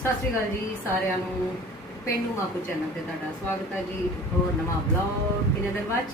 ਸਤਿ ਸ਼੍ਰੀ ਅਕਾਲ ਜੀ ਸਾਰਿਆਂ ਨੂੰ। ਪਿੰਡੂ ਮਾਪੂ ਚੈਨਲ ਤੇ ਤੁਹਾਡਾ ਸਵਾਗਤ ਹੈ ਜੀ। ਹੋਰ ਨਵਾਂ ਬਲੌਗ ਕਿੰਨੇ ਦਿਨ ਬਾਅਦ?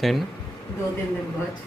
ਤਿੰਨ। ਦੋ ਦਿਨ ਬਾਅਦ। 'ਚ।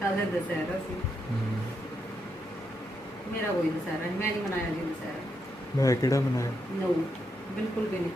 ਕੱਲ੍ਹ ਦਾ ਦੁਸਹਿਰਾ ਸੀ। ਮੇਰਾ ਕੋਈ ਦੁਸਹਿਰਾ ਨਹੀਂ ਮੈਂ ਨਹੀਂ ਮਨਾਇਆ ਜੀ ਦੁਸਹਿਰਾ। ਮੈਂ ਕਿਹੜਾ ਬਣਾਇਆ ਨੋ। ਬਿਲਕੁਲ ਵੀ ਨਹੀਂ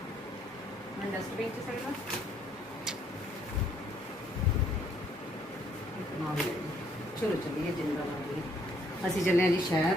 ਮੈਂ ਡਸਟਬਿਨ ਚ ਸਕਦਾ ਚਲੋ ਚੱਲੀਏ ਜਿੰਦਾ ਅਸੀਂ ਚੱਲੇ ਆ ਜੀ ਸ਼ਹਿਰ।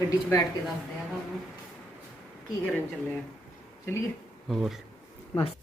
ਗੱਡੀ 'ਚ ਬੈਠ ਕੇ ਦੱਸਦੇ ਆ ਤੁਹਾਨੂੰ ਕੀ ਕਰਨ ਚੱਲੇ ਆ? ਚੱਲੀਏ? ਹੋਰ। ਬਸ।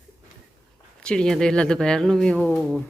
ਚਿੜੀਆਂ ਦੇ ਲਾ ਦੁਪਹਿਰ ਨੂੰ ਵੀ ਉਹ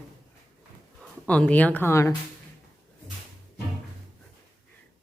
ਆਉਂਦੀਆਂ ਖਾਣ।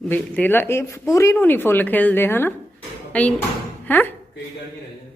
ਵੀ ਦੇ ਲਾ ਇਹ ਪੂਰੀ ਨੂੰ ਨਹੀਂ ਫੁੱਲ ਖਿਲਦੇ ਹਨਾ? ਐ ਹੈ?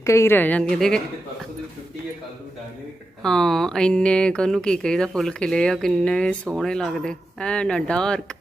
ਕਈ ਰਹਿ ਜਾਂਦੀਆਂ। ਦੇਖ। ਹਾਂ ਇੰਨੇ ਕਨੂੰ ਕੀ ਕਹੀਦਾ ਫੁੱਲ ਖਿਲੇ ਆ ਕਿੰਨੇ ਸੋਹਣੇ ਲੱਗਦੇ। ਐ ਨਾ ਡਾਰਕ।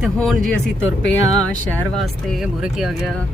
ਤੇ ਹੁਣ ਜੀ ਅਸੀਂ ਤੁਰ ਪਏ ਆ ਸ਼ਹਿਰ ਵਾਸਤੇ ਮੁਰੇ ਕੀ ਆ ਗਿਆ।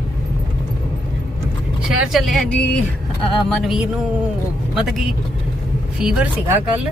ਸ਼ਹਿਰ ਚੱਲੇ ਆ ਜੀ ਮਨਵੀਰ ਨੂੰ ਮਤਲਬ ਕਿ ਫੀਵਰ ਸੀਗਾ ਕੱਲ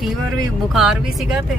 ਫੀਵਰ ਵੀ ਬੁਖਾਰ ਵੀ ਸੀਗਾ ਤੇ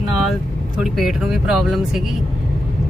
ਨਾਲ ਥੋੜੀ ਪੇਟ ਨੂੰ ਵੀ ਪ੍ਰੋਬਲਮ ਸੀਗੀ।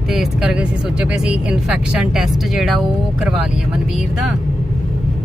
ਤੇ ਇਸ ਕਰਕੇ ਅਸੀਂ ਸੋਚਿਆ ਪਏ ਸੀ ਇਨਫੈਕਸ਼ਨ ਟੈਸਟ ਜਿਹੜਾ ਉਹ ਕਰਵਾ ਲਈਏ ਮਨਵੀਰ ਦਾ।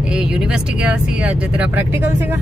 ਇਹ ਯੂਨੀਵਰਸਿਟੀ ਗਿਆ ਸੀ ਅੱਜ ਤੇਰਾ ਪ੍ਰੈਕਟੀਕਲ ਸੀਗਾ।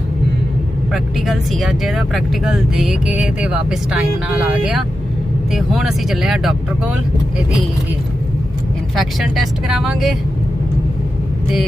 ਪ੍ਰੈਕਟੀਕਲ ਸੀ ਅੱਜ ਇਹਦਾ ਪ੍ਰੈਕਟੀਕਲ ਦੇ ਕੇ ਤੇ ਵਾਪਸ ਟਾਈਮ ਨਾਲ ਆ ਗਿਆ। ਤੇ ਹੁਣ ਅਸੀਂ ਚੱਲੇ ਆ ਡਾਕਟਰ ਕੋਲ, ਇਹਦੀ ਇਨਫੈਕਸ਼ਨ ਟੈਸਟ ਕਰਾਵਾਂਗੇ। ਤੇ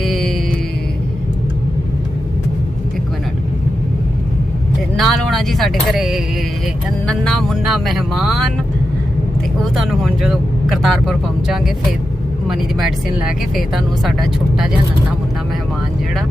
ਇੱਕ ਮਿੰਟ। ਤੇ ਨਾਲ ਹੋਣਾ ਜੀ ਸਾਡੇ ਘਰੇ ਨੰਨਾ ਮੁੰਨਾ ਮਹਿਮਾਨ, ਤੇ ਉਹ ਤੁਹਾਨੂੰ ਹੁਣ ਜਦੋਂ ਕਰਤਾਰਪੁਰ ਪਹੁੰਚਾਂਗੇ, ਫਿਰ ਮਨੀ ਦੀ ਮੈਡੀਸਿਨ ਲੈ ਕੇ ਫਿਰ ਤੁਹਾਨੂੰ ਸਾਡਾ ਛੋਟਾ ਜਿਹਾ ਨੰਨਾ ਮੁੰਨਾ ਮਹਿਮਾਨ ਜਿਹੜਾ,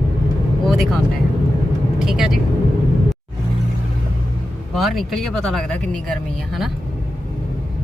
ਉਹ ਦਿਖਾਉਂਦੇ ਆ ਠੀਕ ਹੈ ਜੀ? ਬਾਹਰ ਨਿਕਲੀਏ, ਪਤਾ ਲੱਗਦਾ ਕਿੰਨੀ ਗਰਮੀ ਆ, ਹਨਾ?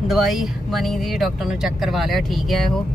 ਦਵਾਈ ਮਨੀ ਦੀ ਡਾਕਟਰ ਨੂੰ ਚੈੱਕ ਕਰਵਾ ਲਿਆ ਠੀਕ ਹੈ ਉਹ।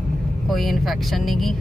ਕੋਈ ਇਨਫੈਕਸ਼ਨ ਨਹੀਂ ਗੀ।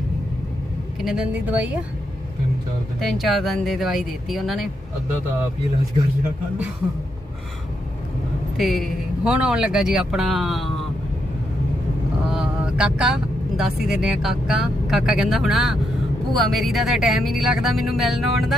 ਕਿੰਨੇ ਦਿਨ ਦੀ ਦਵਾਈ ਆ? ਤਿੰਨ ਚਾਰ ਦਿਨ। ਤਿੰਨ ਚਾਰ ਦਿਨ ਦੀ ਦਵਾਈ ਦਿੱਤੀ ਉਹਨਾਂ ਨੇ। ਅੱਧਾ ਤਾਂ ਆਪ ਹੀ ਇਲਾਜ ਕਰ ਲਿਆ ਕੱਲ ਤੇ ਹੁਣ ਆਉਣ ਲੱਗਾ ਜੀ ਆਪਣਾ ਕਾਕਾ ਦੱਸ ਹੀ ਦਿੰਦੇ ਆ ਕਾਕਾ। ਕਾਕਾ ਕਹਿੰਦਾ ਹੁਣਾ ਭੂਆ ਮੇਰੀ ਦਾ ਤਾਂ ਟਾਈਮ ਹੀ ਨਹੀਂ ਲੱਗਦਾ ਮੈਨੂੰ ਮਿਲਣ ਆਉਣ ਦਾ।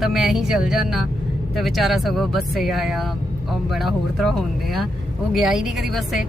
ਤਾਂ ਮੈਂ ਹੀ ਚਲ ਜਾਣਾ ਤੇ ਵਿਚਾਰਾ ਸਗੋਂ ਬੱਸੇ ਆਇਆ। ਉਹ ਬੜਾ ਹੋਰ ਤਰ੍ਹਾਂ ਹੁੰਦੇ ਆ। ਉਹ ਗਿਆ ਹੀ ਨਹੀਂ ਕਦੀ ਬੱਸੇ।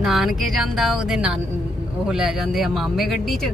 ਨਾਨਕੇ ਜਾਂਦਾ, ਉਹਦੇ ਨਾਨ, ਉਹ ਲੈ ਜਾਂਦੇ ਆ ਮਾਮੇ ਗੱਡੀ 'ਚ।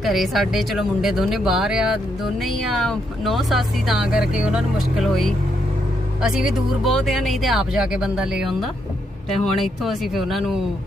ਘਰੇ ਸਾਡੇ, ਚਲੋ ਮੁੰਡੇ ਦੋਨੇ ਬਾਹਰ ਆ, ਦੋਨੇ ਹੀ ਆ, ਨੌ ਸਾਸੀ ਤਾਂ ਕਰਕੇ ਉਹਨਾਂ ਨੂੰ ਮੁਸ਼ਕਲ ਹੋਈ। ਅਸੀਂ ਵੀ ਦੂਰ ਬਹੁਤ ਆ, ਨਹੀਂ ਤੇ ਆਪ ਜਾ ਕੇ ਬੰਦਾ ਲੈ ਆਉਂਦਾ। ਤੇ ਹੁਣ ਇੱਥੋਂ ਅਸੀਂ ਫਿਰ ਉਹਨਾਂ ਨੂੰ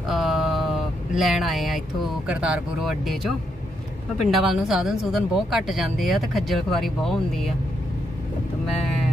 ਅ ਲੈਣ ਆਏ ਆ ਇੱਥੋਂ ਕਰਤਾਰਪੁਰੋਂ ਅੱਡੇ ਚੋਂ। ਪਿੰਡਾਂ ਵੱਲ ਨੂੰ ਸਾਧਨ ਸੂਧਨ ਬਹੁਤ ਘੱਟ ਜਾਂਦੇ ਆ ਤੇ ਖੱਜਲ ਖਵਾਰੀ ਬਹੁਤ ਹੁੰਦੀ ਆ। ਤੇ ਮੈਂ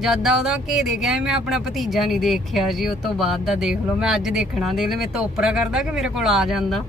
ਜ਼ਿਆਦਾ ਉਹਦਾ ਘੇ ਗਿਆ ਮੈਂ ਆਪਣਾ ਭਤੀਜਾ ਨਹੀਂ ਦੇਖਿਆ ਜੀ ਉਸ ਤੋਂ ਬਾਅਦ ਦਾ ਦੇਖ ਲਓ। ਮੈਂ ਅੱਜ ਦੇਖਣਾ ਦੇ ਲੈ ਮੈਂ ਤਾਂ ਉਪਰਾ ਕਰਦਾ ਕਿ ਮੇਰੇ ਕੋਲ ਆ ਜਾਂਦਾ?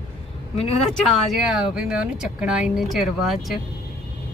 ਮੈਨੂੰ ਉਹਦਾ ਚਾਅ ਜਿਹਾ ਵੀ ਮੈਂ ਉਹਨੂੰ ਚੱਕਣਾ ਇੰਨੇ ਚਿਰ ਬਾਅਦ ਚ।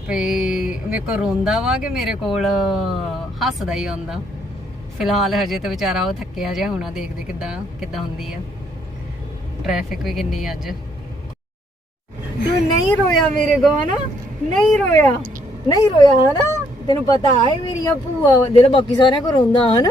ਵੀ ਮੇਰੇ ਕੋਲ ਰੋਂਦਾ ਵਾ ਕਿ ਮੇਰੇ ਕੋਲ ਹੱਸਦਾ ਹੀ ਆਉਂਦਾ। ਫਿਲਹਾਲ ਹਜੇ ਤੇ ਵਿਚਾਰਾ ਉਹ ਥੱਕਿਆ ਜਿਹਾ ਹੋਣਾ, ਦੇਖਦੇ ਕਿਦਾਂ ਕਿਦਾਂ ਹੁੰਦੀ ਆ। ਟ੍ਰੈਫਿਕ ਵੀ ਕਿੰਨੀ ਅੱਜ। ਤੂੰ ਨਹੀਂ ਰੋਇਆ ਮੇਰੇ ਕੋਲ ਨਾ ਨਹੀਂ ਰੋਇਆ। ਨਹੀਂ ਰੋਇਆ, ਹਨਾ? ਤੈਨੂੰ ਪਤਾ ਹੈ ਮੇਰੀਆਂ ਭੂਆ ਦਿਲ ਬਾਕੀ ਸਾਰਿਆਂ ਕੋ ਰੋਂਦਾ ਹਨਾ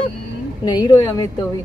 ਨਹੀਂ ਰੋਇਆ ਮੇਰੇ ਤੋਂ ਵੀ।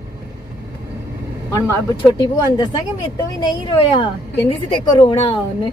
ਹੁਣ ਮਾਂ ਛੋਟੀ ਭੂਆ ਨੂੰ ਦੱਸਾਂ ਕਿ ਮੇਰੇ ਤੋਂ ਵੀ ਨਹੀਂ ਰੋਇਆ। ਕਹਿੰਦੀ ਸੀ ਤੇ ਕੋ ਰੋਣਾ ਉਹਨੇ।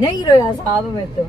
ਨਹੀਂ ਰੋਇਆ ਸਾਹਿਬ ਮੇਰੇ ਤੋਂ।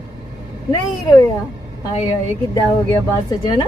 ਨਹੀਂ ਰੋਇਆ। ਹਾਏ ਹਾਏ, ਕਿੱਦਾਂ ਹੋ ਗਿਆ ਬੱਸ ਚ ਨਾ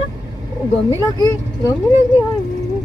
ਗੰਮੀ ਲੱਗੀ ਗੰਮੀ ਲੱਗੀ ਹਾਏ।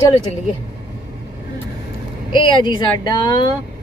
ਚਲੋ ਚੱਲੀਏ। ਇਹ ਆ ਜੀ ਸਾਡਾ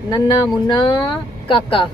ਨੰਨਾ ਮੁੰਨਾ ਕਾਕਾ।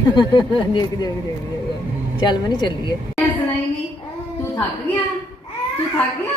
ਦੇਖ ਦੇਖ ਦੇਖ ਦੇਖ ਚੱਲ ਮਨੀ, ਚੱਲੀਏ। ਸੁਣਾਈ ਨਹੀਂ ਤੂੰ ਥੱਕ ਗਿਆ ਤੂੰ ਥੱਕ ਗਿਆ?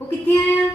ਉਹ ਕਿੱਥੇ ਆਇਆ?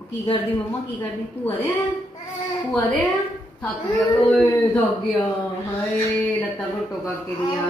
ਉਹ ਕੀ ਕਰਦੀ ਮੰਮਾ, ਕੀ ਕਰਦੀ? ਭੂਆ ਦੇ ਆਇਆ ਭੂਆ ਦੇ ਆਇਆ ਥੱਕ ਗਿਆ। ਓਏ, ਥੱਕ ਗਿਆ। ਹਾਏ, ਲੱਤਾਂ ਘੁੱਟੋ ਕਰਕੇ ਦਿਆ।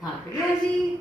ਥੱਕ ਗਿਆ ਜੀ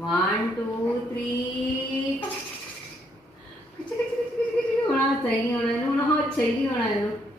1 2 3 ਹੋਣਾ ਚਾਹੀਏ ਹੋਣਾ ਇਹਨੂੰ ਹੋਣਾ ਹੋ ਹੋਣਾ ਇਹਨੂੰ ਲੱਤਾਂ ਲੱਤਾਂ ਥੱਕ ਗਈਆਂ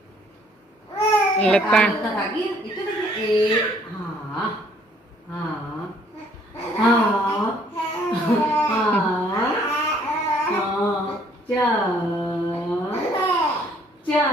ਇੱਥੇ ਦੇਖ ਇਹ ਹਾਂ ਹਾਂ ਹਾਂ ਹਾਂ ਹਾਂ ਚਾ ਚਾ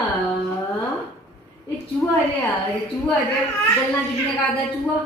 ਇਹ ਚੂਹਾ ਜਿਹਾ ਇਹ ਚੂਹਾ ਜਿਹਾ ਗੱਲਾਂ ਜਿਹੜੀਆਂ ਕਰਦਾ ਚੂਹਾ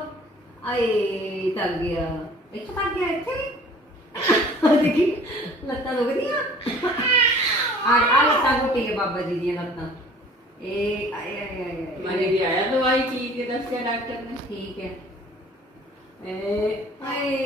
ਆਏ ਤੱਕ ਗਿਆ ਇੱਥੇ ਤੱਕ ਗਿਆ ਇੱਥੇ ਦੇਖੀ ਲੱਤਾਂ ਦੁਖਦੀਆਂ ਆ ਆ ਲੱਤਾਂ ਘੁੱਟੀ ਕੇ ਬਾਬਾ ਜੀ ਦੀਆਂ ਲੱਤਾਂ ਇਹ ਆਏ एक आया आया मैंने भी आया दवाई ठीक है दस डॉक्टर ने ठीक है ए आए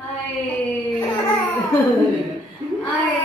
आए आए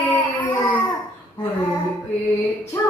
ए छा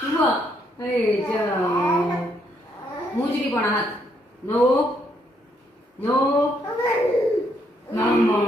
छुआ ए जा मुजरी पण हात नो नो नमो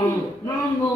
नमो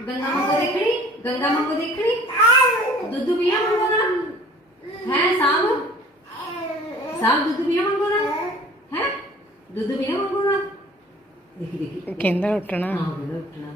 ਗੰਗਾ ਮੰਗੋ ਦੇਖਣੀ ਗੰਗਾ ਮੰਗੋ ਦੇਖਣੀ ਦੁੱਧ ਪੀਣਾ ਮੰਗੋ ਦਾ ਹੈ ਸਾਬ ਸਾਬ ਦੁੱਧ ਪੀਣਾ ਮੰਗੋ ਦਾ ਹੈ ਦੁੱਧ ਪੀਣਾ ਮੰਗੋ ਦਾ ਦੇਖੀ ਦੇਖੀ ਕਹਿੰਦਾ ਉੱਠਣਾ ਹਾਂ ਬੇਟਾ ਉੱਠਣਾ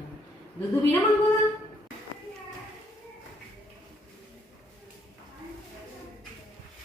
ਦੁੱਧ ਪੀਣਾ ਮੰਗੋ ਦਾ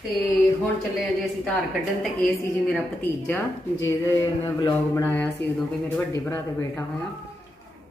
ਤੇ ਹੁਣ ਚੱਲੇ ਆ ਜੀ ਅਸੀਂ ਧਾਰ ਕੱਢਣ ਤੇ ਇਹ ਸੀ ਜੀ ਮੇਰਾ ਭਤੀਜਾ ਜਿਹਦੇ ਮੈਂ ਵਲੌਗ ਬਣਾਇਆ ਸੀ ਉਦੋਂ ਵੀ ਮੇਰੇ ਵੱਡੇ ਭਰਾ ਤੇ ਬੈਠਾ ਹੋਇਆ।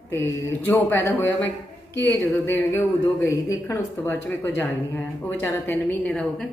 ਤੇ ਜੋ ਪੈਦਾ ਹੋਇਆ, ਮੈਂ ਕੀ ਜਦੋਂ ਦੇਣਗੇ, ਉਦੋਂ ਗਈ ਦੇਖਣ, ਉਸ ਤੋਂ ਬਾਅਦ ਚ ਮੇਰੇ ਕੋਲ ਜਾ ਨਹੀਂ ਆਇਆ। ਉਹ ਵਿਚਾਰਾ 3 ਮਹੀਨੇ ਦਾ ਹੋ ਗਿਆ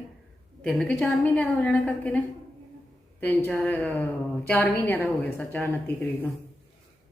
ਤਿੰਨ ਕਿ 4 ਮਹੀਨੇ ਦਾ ਹੋ ਜਾਣਾ ਕਾਕੇ ਨੇ? ਤਿੰਨ ਚਾਰ 4 ਮਹੀਨਿਆਂ ਦਾ ਹੋ ਗਿਆ ਸੱਚਾ 29 ਤਰੀਕ ਨੂੰ।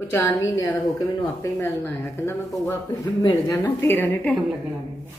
ਉਹ 4 ਮਹੀਨਿਆਂ ਦਾ ਹੋ ਕੇ ਮੈਨੂੰ ਆਪੇ ਹੀ ਮਿਲਣ ਆਇਆ। ਕਹਿੰਦਾ ਮੈਂ ਪਊਆ ਆਪੇ ਮਿਲ ਜਾਣਾ, ਤੇਰਾ ਨੇ ਟਾਈਮ ਲੱਗਣਾ ਕਹਿੰਦਾ।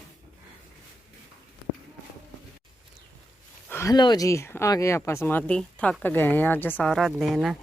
ਹਲੋ ਜੀ, ਆ ਗਏ ਆਪਾਂ ਸਮਾਧੀ। ਥੱਕ ਗਏ ਆ ਅੱਜ ਸਾਰਾ ਦਿਨ।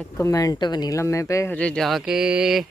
ਇੱਕ ਮਿੰਟ ਵੀ ਨਹੀਂ ਲੰਮੇ ਪਏ, ਹਜੇ ਜਾ ਕੇ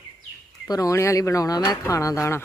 ਪਰੌਣੇ ਵਾਲੀ ਬਣਾਉਣਾ ਮੈਂ ਖਾਣਾ ਦਾਣਾ।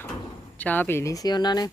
ਚਾਹ ਪੀ ਲਈ ਸੀ ਉਹਨਾਂ ਨੇ।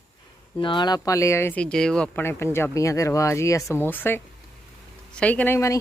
ਨਾਲ ਆਪਾਂ ਲੈ ਆਏ ਸੀ ਜੇ ਉਹ ਆਪਣੇ ਪੰਜਾਬੀਆਂ ਦੇ ਰਿਵਾਜ ਹੀ ਆ ਸਮੋਸੇ। ਸਹੀ ਕਿ ਨਹੀਂ ਮਨੀ?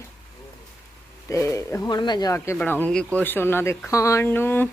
ਤੇ ਹੁਣ ਮੈਂ ਜਾ ਕੇ ਬਣਾਉਂਗੀ ਕੁਛ ਉਹਨਾਂ ਦੇ ਖਾਣ ਨੂੰ।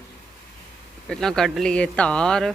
ਪਹਿਲਾਂ ਕੱਢ ਲਈਏ ਧਾਰ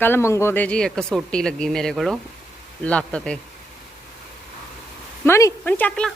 ਕੱਲ ਮੰਗੋ ਦੇ ਜੀ ਇੱਕ ਸੋਟੀ ਲੱਗੀ ਮੇਰੇ ਕੋਲੋਂ, ਲੱਤ ਤੇ। ਮਨੀ ਮਨੀ ਚੱਕ ਲਾ।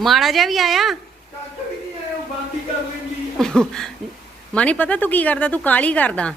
ਮਾੜਾ ਜਿਹਾ ਵੀ ਆਇਆ? ਮਨੀ ਪਤਾ ਤੂੰ ਕੀ ਕਰਦਾ? ਤੂੰ ਕਾਲੀ ਕਰਦਾ।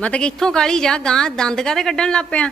ਮਤਲਬ ਕਿ ਇੱਥੋਂ ਕਾਲੀ ਜਾ ਗਾਂ ਦੰਦ ਕਾਤੇ ਕੱਢਣ ਲੱਗ ਪਿਆ?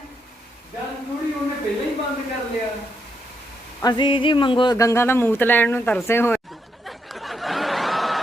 ਅਸੀਂ ਜੀ ਮੰਗੋ ਗੰਗਾ ਦਾ ਮੂਤ ਲੈਣ ਨੂੰ ਤਰਸੇ ਹੋਏ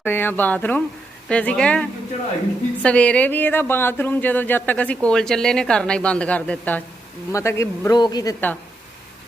ਹੋਏ ਆ ਬਾਥਰੂਮ। ਤੇ ਅਸੀਂ ਕਹੇ ਸਵੇਰੇ ਵੀ ਇਹਦਾ ਬਾਥਰੂਮ ਜਦੋਂ ਜਦ ਤੱਕ ਅਸੀਂ ਕੋਲ ਚੱਲੇ ਨੇ ਕਰਨਾ ਹੀ ਬੰਦ ਕਰ ਦਿੱਤਾ। ਮਤਲਬ ਕਿ ਬਰੋਕ ਹੀ ਦਿੱਤਾ।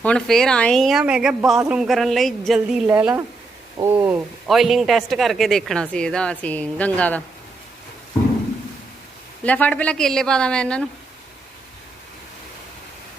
ਹੁਣ ਫੇਰ ਆਏ ਆ ਮੈਂ ਕਿਹਾ ਬਾਥਰੂਮ ਕਰਨ ਲਈ ਜਲਦੀ ਲੈ ਲਾ। ਉਹ ਆਇਲਿੰਗ ਟੈਸਟ ਕਰਕੇ ਦੇਖਣਾ ਸੀ ਇਹਦਾ, ਅਸੀਂ ਗੰਗਾ ਦਾ। ਲੈ ਫੜ ਪਹਿਲਾਂ ਕੇਲੇ ਪਾ ਮੈਂ ਇਹਨਾਂ ਨੂੰ।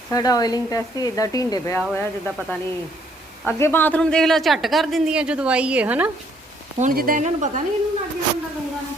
ਸਾਡਾ ਆਇਲਿੰਗ ਟੈਸਟ ਹੀ ਇਦਾਂ ਢਿੰਡੇ ਪਿਆ ਹੋਇਆ, ਜਿੱਦਾਂ ਪਤਾ ਨਹੀਂ ਅੱਗੇ ਬਾਥਰੂਮ ਦੇਖ ਲਓ ਝੱਟ ਕਰ ਦਿੰਦੀਆਂ ਜਦੋਂ ਆਈ ਹੈ ਹਨਾ? ਹੁਣ ਜਿੱਦਾਂ ਇਹਨਾਂ ਨੂੰ ਪਤਾ ਨਹੀਂ ਇਹਨੂੰ ਲੱਗ ਗਿਆ ਹੁੰਦਾ ਗੰਗਾ ਨੂੰ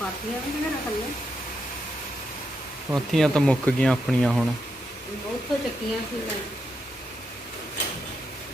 ਪਾਤੀਆਂ ਵੀ ਪਾਥੀਆਂ ਤਾਂ ਮੁੱਕ ਗਈਆਂ ਆਪਣੀਆਂ ਹੁਣ। ਉੱਥੋਂ ਚੱਕੀਆਂ ਸੀ ਮੈਂ।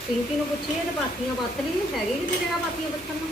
ਪਿੰਕੀ ਨੂੰ ਪੁੱਛੀਏ ਤੇ ਪਾਤੀਆਂ ਪੱਤ ਲਈ ਹੈਗੀ ਕਿਤੇ ਜਗ੍ਹਾ ਪਾਤੀਆਂ ਪੱਤਣ ਨੂੰ?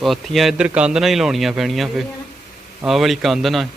ਪਾਥੀਆਂ ਇੱਧਰ ਕੰਧ ਨਾਲ ਹੀ ਲਾਉਣੀਆਂ ਪੈਣੀਆਂ ਫੇ। ਆਹ ਵਾਲੀ ਕੰਧ। ਨਾਲ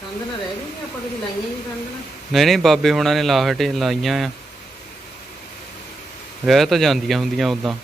ਕੰਧ ਨਾ ਰਹਿ ਗਈ ਆਪਾਂ ਕਦੀ ਲਾਈਆਂ ਹੀ ਨਹੀਂ ਕੰਧ। ਨਾਲ ਨਹੀਂ ਨਹੀਂ ਬਾਬੇ ਹੁਣਾਂ ਨੇ ਲਾ ਹਟੇ ਲਾਈਆਂ ਆ। ਰਹਿ ਤਾਂ ਜਾਂਦੀਆਂ ਹੁੰਦੀਆਂ ਉਦਾਂ।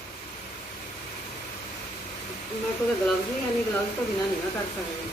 ਮੈਂ ਕੋਲ ਗਲਵਜ਼ ਨਹੀਂ ਆਨੀ ਤੋਂ ਬਿਨਾ ਨਹੀਂ ਨਾ ਕਰ ਸਕਦੀ।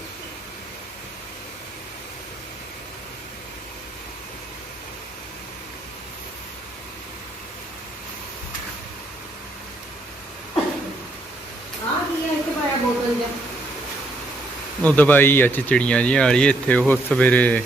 ਉਹ ਦਵਾਈ ਆ ਚਿਚੜੀਆਂ ਜਿਹੀਆਂ ਵਾਲੀ, ਇੱਥੇ ਉਹ ਸਵੇਰੇ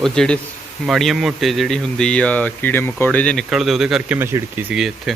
ਉਹ ਜਿਹੜੇ ਮਾੜੀਆਂ ਮੋਟੇ ਜਿਹੜੀ ਹੁੰਦੀ ਆ ਕੀੜੇ ਮਕੌੜੇ ਜੇ ਨਿਕਲਦੇ, ਉਹਦੇ ਕਰਕੇ ਮੈਂ ਛਿੜਕੀ ਸੀਗੀ ਇੱਥੇ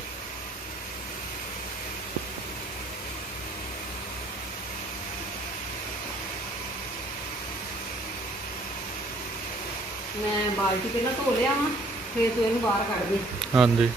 ਮੈਂ ਬਾਲਟੀ ਪਹਿਲਾਂ ਧੋ ਲਿਆ ਵਾਂ ਫੇਰ ਤੂੰ ਇਹਨੂੰ ਬਾਹਰ ਕੱਢ ਦੇ। ਹਾਂਜੀ।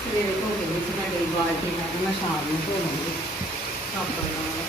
ਸਵੇਰੇ ਧੋ ਕੇ ਵਿੱਚ ਮੈਂ ਗਈ ਬਾਲਟੀ ਨਾਲ ਮੈਂ ਸ਼ਾਮ ਨੂੰ ਧੋ ਲਵਾਂਗੀ। ਸਾਬਣ ਨਾਲ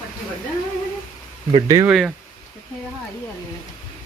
ਪੱਠੇ ਵੱਢਣ ਵਾਲੇ ਨੇ ਵੱਡੇ ਹੋਏ ਆ। ਕਿੱਥੇ ਹਾਈ ਆ ਨੇ।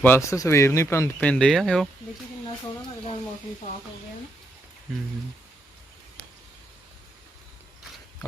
ਬਸ ਸਵੇਰ ਨੂੰ ਹੀ ਪੰਦ ਪੈਂਦੇ ਆ ਉਹ ਦੇਖੀ ਕਿੰਨਾ ਸੋਹਣਾ ਲੱਗਦਾ ਹੁਣ ਮੌਸਮ ਸਾਫ਼ ਹੋ ਹੂੰ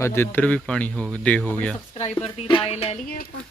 ਅੱਜ ਇੱਧਰ ਵੀ ਪਾਣੀ ਹੋ ਦੇ ਹੋ ਗਿਆ ਸਬਸਕ੍ਰਾਈਬਰ ਦੀ رائے ਲੈ ਲਈਏ ਆਪਾਂ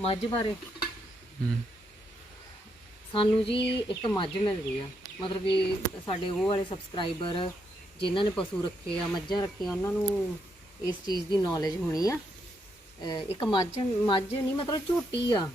ਮੱਝ ਬਾਰੇ ਹੂੰ ਸਾਨੂੰ ਜੀ ਇੱਕ ਮੱਝ ਮਿਲ ਗਈ ਆ ਮਤਲਬ ਕਿ ਸਾਡੇ ਉਹ ਵਾਲੇ ਸਬਸਕ੍ਰਾਈਬਰ ਜਿਨ੍ਹਾਂ ਨੇ ਪਸ਼ੂ ਰੱਖੇ ਆ ਮੱਝਾਂ ਰੱਖੀਆਂ ਉਹਨਾਂ ਨੂੰ ਇਸ ਚੀਜ਼ ਦੀ ਨੌਲੇਜ ਹੋਣੀ ਆ ਅਹ ਇੱਕ ਮੱਝ ਮੱਝ ਨਹੀਂ ਮਤਲਬ ਝੋਟੀ ਆ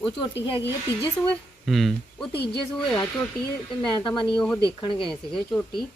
ਉਹ ਝੋਟੀ ਹੈਗੀ ਆ ਤੀਜੇ ਸੂਏ ਹੂੰ। ਉਹ ਤੀਜੇ ਸੂਏ ਆ ਝੋਟੀ ਤੇ ਮੈਂ ਤਾਂ ਮਨੀ ਉਹ ਦੇਖਣ ਗਏ ਸੀਗੇ ਝੋਟੀ।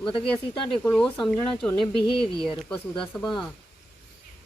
ਮਤਲਬ ਕਿ ਅਸੀਂ ਤੁਹਾਡੇ ਕੋਲ ਉਹ ਸਮਝਣਾ ਚਾਹੁੰਦੇ ਬਿਹੇਵੀਅਰ ਪਸ਼ੂ ਦਾ ਸੁਭਾਅ।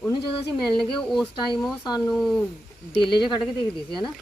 ਉਹਨੂੰ ਜਦੋਂ ਅਸੀਂ ਮਿਲਣ ਗਏ ਉਸ ਟਾਈਮ ਉਹ ਸਾਨੂੰ ਡੇਲੇ ਜਿਹਾ ਕੱਢ ਕੇ ਦੇਖਦੀ ਸੀ ਹਨਾ?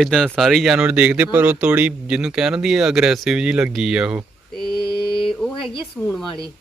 ਇਦਾਂ ਸਾਰੇ ਜਾਨਵਰ ਦੇਖਦੇ ਪਰ ਉਹ ਥੋੜੀ ਜਿਹਨੂੰ ਕਹਿੰਦੀ ਹੈ ਅਗਰੈਸਿਵ ਜੀ ਲੱਗੀ ਆ ਉਹ। ਤੇ ਉਹ ਹੈਗੀ ਸੂਣ ਵਾਲੀ।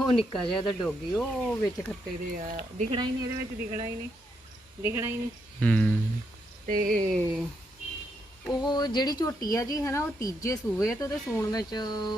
ਉਹ ਨਿੱਕਾ ਜਿਹਾ ਦਾ ਡੋਗੀ ਉਹ ਵਿੱਚ ਖੱਤੇ ਦੇ ਆ। ਦਿਖਣਾ ਹੀ ਨਹੀਂ ਇਹਦੇ ਵਿੱਚ ਦਿਖਣਾ ਹੀ ਨਹੀਂ। ਦਿਖਣਾ ਹੀ ਨਹੀਂ। ਹੂੰ। ਤੇ ਉਹ ਜਿਹੜੀ ਝੋਟੀ ਆ ਜੀ, ਹੈ ਨਾ, ਉਹ ਤੀਜੇ ਸੂਏ ਤੇ ਉਹਦੇ ਸੂਣ ਵਿੱਚ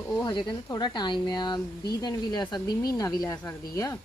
ਉਹ ਹਜੇ ਕਹਿੰਦੇ ਥੋੜਾ ਟਾਈਮ ਆ 20 ਦਿਨ ਵੀ ਲੈ ਸਕਦੀ, ਮਹੀਨਾ ਵੀ ਲੈ ਸਕਦੀ ਆ।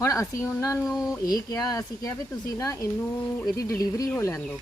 ਹੁਣ ਅਸੀਂ ਉਹਨਾਂ ਨੂੰ ਇਹ ਕਿਹਾ, ਅਸੀਂ ਕਿਹਾ ਵੀ ਤੁਸੀਂ ਨਾ ਇਹਨੂੰ, ਇਹਦੀ ਡਿਲੀਵਰੀ ਹੋ ਲੈਣ ਦਿਓ।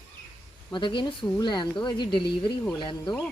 ਮਤਲਬ ਕਿ ਇਹਨੂੰ ਸੂ ਲੈਣ ਦਿਓ, ਇਹਦੀ ਡਿਲੀਵਰੀ ਹੋ ਲੈਣ ਦਿਓ।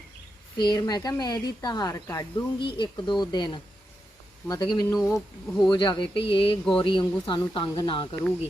ਫੇਰ ਮੈਂ ਕਿਹਾ, ਮੈਂ ਇਹਦੀ ਧਾਰ ਕੱਢੂੰਗੀ ਇੱਕ ਦੋ ਦਿਨ। ਮਤਲਬ ਕਿ ਮੈਨੂੰ ਉਹ ਹੋ ਜਾਵੇ ਭਈ ਇਹ ਗੋਰੀ ਵਾਂਗੂ ਸਾਨੂੰ ਤੰਗ ਨਾ ਕਰੂਗੀ।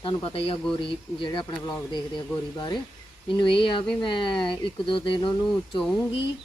ਤੁਹਾਨੂੰ ਪਤਾ ਹੀ ਆ ਗੋਰੀ, ਜਿਹੜੇ ਆਪਣੇ ਵਲੌਗ ਦੇਖਦੇ ਆ ਗੋਰੀ ਬਾਰੇ। ਮੈਨੂੰ ਇਹ ਆ ਵੀ ਮੈਂ ਇੱਕ ਦੋ ਦਿਨ ਉਹਨੂੰ ਚੋਊਂਗੀ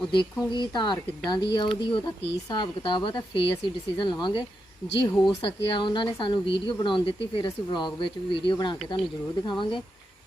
ਉਹ ਦੇਖੂੰਗੀ ਧਾਰ ਕਿੱਦਾਂ ਦੀ ਆ ਉਹਦੀ ਉਹਦਾ ਕੀ ਹਿਸਾਬ ਕਿਤਾਬ ਆ ਤਾਂ ਫੇਰ ਅਸੀਂ ਡਿਸੀਜਨ ਲਵਾਂਗੇ ਜੇ ਹੋ ਸਕਿਆ ਉਹਨਾਂ ਨੇ ਸਾਨੂੰ ਵੀਡੀਓ ਬਣਾਉਣ ਦਿੱਤੀ ਫਿਰ ਅਸੀਂ ਵਲੌਗ ਵਿੱਚ ਵੀ ਵੀਡੀਓ ਬਣਾ ਕੇ ਤੁਹਾਨੂੰ ਜ਼ਰੂਰ ਦਿਖਾਵਾਂਗੇ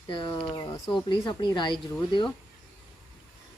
ਤਾਂ ਸੋ ਪਲੀਜ਼ ਆਪਣੀ رائے ਜ਼ਰੂਰ ਦਿਓ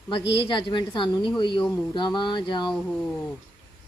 ਬਾਕੀ ਇਹ ਜੱਜਮੈਂਟ ਸਾਨੂੰ ਨਹੀਂ ਹੋਈ ਉਹ ਮੂਰਾ ਵਾ ਜਾਂ ਉਹ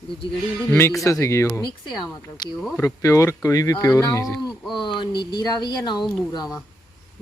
ਦੂਜੀ ਕਿਹੜੀ ਹੁੰਦੀ ਮਿਕਸ ਸੀਗੀ ਉਹ ਮਿਕਸ ਆ ਮਤਲਬ ਕਿ ਉਹ ਪਰ ਪਿਓਰ ਕੋਈ ਵੀ ਪਿਓਰ ਨਾ ਨਹੀਂ ਸੀ ਉਹ, ਅਹ, ਨੀਲੀ ਰਾਵੀ ਆ ਨਾ ਉਹ ਮੂਰਾ ਵਾ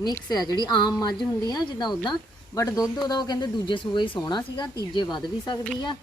ਮਿਕਸ ਆ ਜਿਹੜੀ ਆਮ ਮੱਝ ਹੁੰਦੀ ਆ ਜਿੱਦਾਂ ਉਦਾਂ ਬਟ ਦੁੱਧ ਉਹਦਾ ਉਹ ਕਹਿੰਦੇ ਦੂਜੇ ਸੂਏ ਹੀ ਸੋਹਣਾ ਸੀਗਾ ਤੀਜੇ ਵੱਧ ਵੀ ਸਕਦੀ ਆ।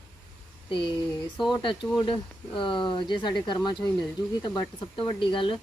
ਤੇ ਸੋ ਟੱਚਵੁੱਡ ਜੇ ਸਾਡੇ ਕਰਮਾਂ ਚ ਹੋਈ ਮਿਲ ਜੂਗੀ ਤਾਂ ਬਟ ਸਭ ਤੋਂ ਵੱਡੀ ਗੱਲ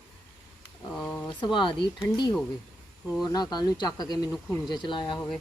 ਸੁਭਾਅ ਦੀ ਠੰਡੀ ਹੋਵੇ। ਹੋਰ ਨਾ ਕੱਲ ਨੂੰ ਚੱਕ ਕੇ ਮੈਨੂੰ ਖੁੰਝੇ ਚਲਾਇਆ ਹੋਵੇ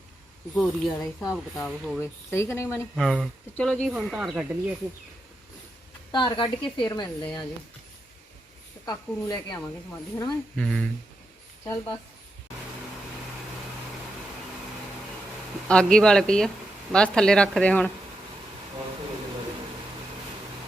ਗੋਰੀ ਵਾਲਾ ਹਿਸਾਬ ਕਿਤਾਬ ਹੋਵੇ। ਸਹੀ ਕਿ ਨਹੀਂ ਮਨੀ? ਹਾਂ। ਤੇ ਚਲੋ ਜੀ ਹੁਣ ਧਾਰ ਕੱਢ ਲਈ ਅਸੀਂ। ਧਾਰ ਕੱਢ ਕੇ ਫੇਰ ਮਿਲਦੇ ਆ ਜੀ। ਕਾਕੂ ਨੂੰ ਲੈ ਕੇ ਆਵਾਂਗੇ ਸਮਾਧੀ ਹਨਾ ਮੈਂ ਹੂੰ। ਚੱਲ ਬਸ। ਆਗੀ ਵਾਲੇ ਪਈ ਆ। ਬਸ ਥੱਲੇ ਰੱਖਦੇ ਹੁਣ।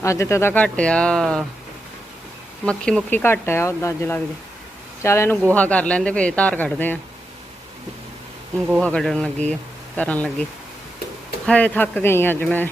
ਅੱਜ ਤਾਂ ਦਾ ਘੱਟ ਆ। ਮੱਖੀ ਮੁੱਖੀ ਘੱਟ ਆ ਉਦਾਂ ਅੱਜ ਲੱਗਦੀ। ਚੱਲ ਇਹਨੂੰ ਗੋਹਾ ਕਰ ਲੈਂਦੇ, ਫੇਰ ਧਾਰ ਕੱਢਦੇ ਆ। ਗੋਹਾ ਕੱਢਣ ਲੱਗੀ ਆ, ਕਰਨ ਲੱਗੀ। ਹਾਏ, ਥੱਕ ਗਈ ਅੱਜ ਮੈਂ।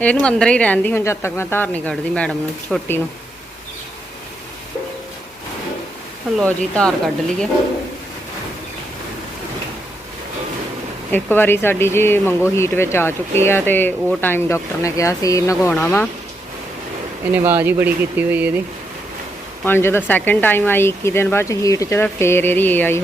ਇਹਨੂੰ ਅੰਦਰ ਹੀ ਰਹਿੰਦੀ ਹੁਣ ਜਦ ਤੱਕ ਮੈਂ ਧਾਰ ਨਹੀਂ ਕੱਢਦੀ ਮੈਡਮ ਨੂੰ, ਛੋਟੀ ਨੂੰ। ਲੋ ਜੀ ਧਾਰ ਕੱਢ ਲਈ ਹੈ ਇੱਕ ਵਾਰੀ ਸਾਡੀ ਜੀ ਮੰਗੋ ਹੀਟ ਵਿੱਚ ਆ ਚੁੱਕੀ ਆ ਤੇ ਉਹ ਟਾਈਮ ਡਾਕਟਰ ਨੇ ਕਿਹਾ ਸੀ ਨਗਾਉਣਾ ਵਾ। ਇਹਨੇ ਆਵਾਜ਼ ਹੀ ਬੜੀ ਕੀਤੀ ਹੋਈ ਇਹਦੀ। ਹੁਣ ਜਦੋਂ ਸੈਕੰਡ ਟਾਈਮ ਆਈ 21 ਦਿਨ ਬਾਅਦ ਚ ਹੀਟ ਚ ਤਾਂ ਫੇਰ ਇਹਦੀ ਇਹ ਆਈ।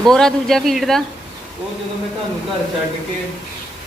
ਬੋਰਾ ਦੂਜਾ ਫੀਡ ਦਾ? ਉਹ ਜਦੋਂ ਮੈਂ ਤੁਹਾਨੂੰ ਘਰ ਛੱਡ ਕੇ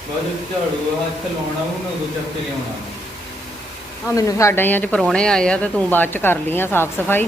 ਬਾਅਦ ਝਾੜੂ ਆ ਇੱਥੇ ਲਾਉਣਾ ਉਹ ਮੈਂ ਉਦੋਂ ਚੱਕ ਕੇ ਲਿਆਉਣਾ। ਆ ਮੈਨੂੰ ਸਾਡਾ ਹੀ ਅੱਜ ਪਰੋਣੇ ਆਏ ਆ ਤੇ ਤੂੰ ਬਾਅਦ ਚ ਕਰ ਲਈ ਆ ਸਾਫ਼ ਸਫ਼ਾਈ।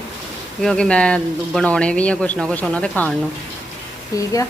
ਕਿਉਂਕਿ ਮੈਂ ਬਣਾਉਣੇ ਵੀ ਆ ਕੁਛ ਨਾ ਕੁਛ ਉਹਨਾਂ ਦੇ ਖਾਣ ਨੂੰ। ਠੀਕ ਆ?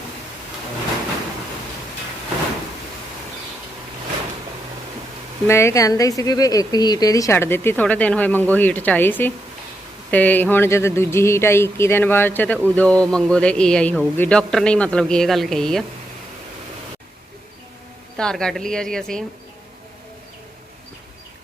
ਮੈਂ ਇਹ ਕਹਿੰਦਾ ਹੀ ਸੀ ਕਿ ਵੀ ਇੱਕ ਹੀਟ ਇਹਦੀ ਛੱਡ ਦਿੱਤੀ ਥੋੜੇ ਦਿਨ ਹੋਏ ਮੰਗੋ ਹੀਟ ਚ ਆਈ ਸੀ। ਤੇ ਹੁਣ ਜਦੋਂ ਦੂਜੀ ਹੀਟ ਆਈ 21 ਦਿਨ ਬਾਅਦ ਚ ਤੇ ਉਦੋਂ ਮੰਗੋ ਦੇ ਏਆਈ ਹੋਊਗੀ। ਡਾਕਟਰ ਨੇ ਮਤਲਬ ਕਿ ਇਹ ਗੱਲ ਕਹੀ ਆ। ਧਾਰ ਕੱਢ ਲਈ ਆ ਜੀ ਅਸੀਂ।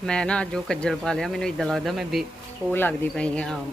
ਮੈਂ ਨਾ ਅੱਜ ਉਹ ਕੱਜਲ ਪਾ ਲਿਆ, ਮੈਨੂੰ ਇਦਾਂ ਲੱਗਦਾ ਮੈਂ ਬੇ- ਉਹ ਲੱਗਦੀ ਪਈ ਆ।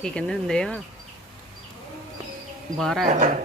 ਕੀ ਕਹਿੰਦੇ ਹੁੰਦੇ ਆ? ਬਾਹਰ ਆਇਆ ਹੋਇਆ।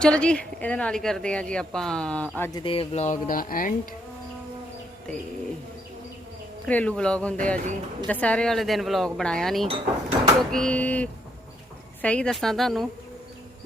ਚਲੋ ਜੀ, ਇਹਦੇ ਨਾਲ ਹੀ ਕਰਦੇ ਆ ਜੀ ਆਪਾਂ ਅੱਜ ਦੇ ਵਲੌਗ ਦਾ ਐਂਡ ਤੇ ਘਰੇਲੂ ਵਲੌਗ ਹੁੰਦੇ ਆ ਜੀ। ਦਸਹਿਰੇ ਵਾਲੇ ਦਿਨ ਵਲੌਗ ਬਣਾਇਆ ਨਹੀਂ, ਕਿਉਂਕਿ ਸਹੀ ਦੱਸਾਂ ਤੁਹਾਨੂੰ,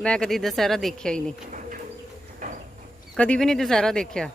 ਮੈਂ ਕਦੀ ਦਸਹਿਰਾ ਦੇਖਿਆ ਹੀ ਨਹੀਂ। ਕਦੀ ਵੀ ਨਹੀਂ ਦਸਹਿਰਾ ਦੇਖਿਆ।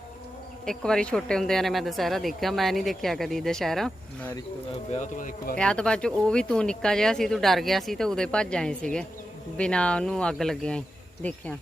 ਇੱਕ ਵਾਰੀ ਛੋਟੇ ਹੁੰਦਿਆਂ ਨੇ ਮੈਂ ਦਸਹਿਰਾ ਦੇਖਿਆ ਮੈਂ ਨਹੀਂ ਦੇਖਿਆ ਕਦੀ ਦਸ਼ਹਿਰਾ। ਮੈਰਿਜ ਵਿਆਹ ਤੋਂ ਬਾਅਦ ਇੱਕ ਵਾਰ ਵਿਆਹ ਤੋਂ ਬਾਅਦ 'ਚ ਉਹ ਵੀ ਤੂੰ ਨਿੱਕਾ ਜਿਹਾ ਸੀ ਤੂੰ ਡਰ ਗਿਆ ਸੀ ਤੇ ਉਹਦੇ ਭੱਜ ਆਏ ਸੀਗੇ। ਬਿਨਾ ਉਹਨੂੰ ਅੱਗ ਲੱਗਿਆ ਹੀ ਦੇਖਿਆ।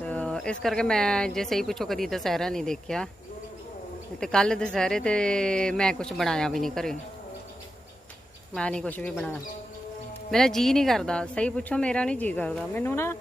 ਤਾਂ ਇਸ ਕਰਕੇ ਮੈਂ ਜੇ ਸਹੀ ਪੁੱਛੋ ਕਦੀ ਦਸਹਿਰਾ ਨਹੀਂ ਦੇਖਿਆ। ਤੇ ਕੱਲ ਦਸਹਿਰੇ ਤੇ ਮੈਂ ਕੁਝ ਬਣਾਇਆ ਵੀ ਨਹੀਂ ਘਰੇ। ਮੈਂ ਨਹੀਂ ਕੁਝ ਵੀ ਬਣਾਇਆ। ਮੇਰਾ ਜੀ ਨਹੀਂ ਕਰਦਾ। ਸਹੀ ਪੁੱਛੋ ਮੇਰਾ ਨਹੀਂ ਜੀ ਕਰਦਾ। ਮੈਨੂੰ ਨਾ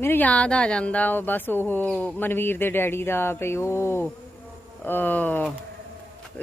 ਮੈਨੂੰ ਯਾਦ ਆ ਜਾਂਦਾ ਉਹ ਬਸ ਉਹ ਮਨਵੀਰ ਦੇ ਡੈਡੀ ਦਾ ਭਈ ਉਹ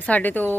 ਸਾਡੇ ਤੋਂ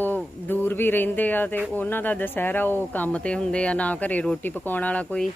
ਦੂਰ ਵੀ ਰਹਿੰਦੇ ਆ ਤੇ ਉਹਨਾਂ ਦਾ ਦਸਹਿਰਾ ਉਹ ਕੰਮ ਤੇ ਹੁੰਦੇ ਆ, ਨਾ ਘਰੇ ਰੋਟੀ ਪਕਾਉਣ ਵਾਲਾ ਕੋਈ,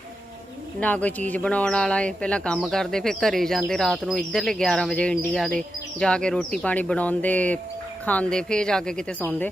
ਨਾ ਕੋਈ ਚੀਜ਼ ਬਣਾਉਣ ਵਾਲਾ ਏ। ਪਹਿਲਾਂ ਕੰਮ ਕਰਦੇ, ਫਿਰ ਘਰੇ ਜਾਂਦੇ, ਰਾਤ ਨੂੰ ਇੱਧਰਲੇ 11 ਵਜੇ ਇੰਡੀਆ ਦੇ ਜਾ ਕੇ ਰੋਟੀ ਪਾਣੀ ਬਣਾਉਂਦੇ, ਖਾਂਦੇ, ਫੇਰ ਜਾ ਕੇ ਕਿਤੇ ਸੌਂਦੇ।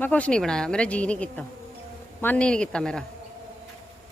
ਮੈਂ ਕੁਝ ਨਹੀਂ ਬਣਾਇਆ, ਮੇਰਾ ਜੀ ਨਹੀਂ ਕੀਤਾ। ਮਨ ਹੀ ਨਹੀਂ ਕੀਤਾ ਮੇਰਾ।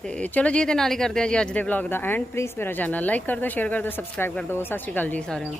ਤੇ ਚਲੋ ਜੀ, ਇਹਦੇ ਨਾਲ ਹੀ ਕਰਦੇ ਆ ਜੀ ਅੱਜ ਦੇ ਵਲੌਗ ਦਾ ਐਂਡ ਪਲੀਜ਼ ਮੇਰਾ ਚੈਨਲ ਲਾਈਕ ਕਰ ਦਿਓ ਸ਼ੇਅਰ ਕਰ ਦਿਓ ਸਬਸਕ੍ਰਾਈਬ ਕਰ ਦਿਓ। ਸਤਿ ਸ਼੍ਰੀ ਅਕਾਲ ਜੀ ਸਾਰਿਆਂ ਨੂੰ।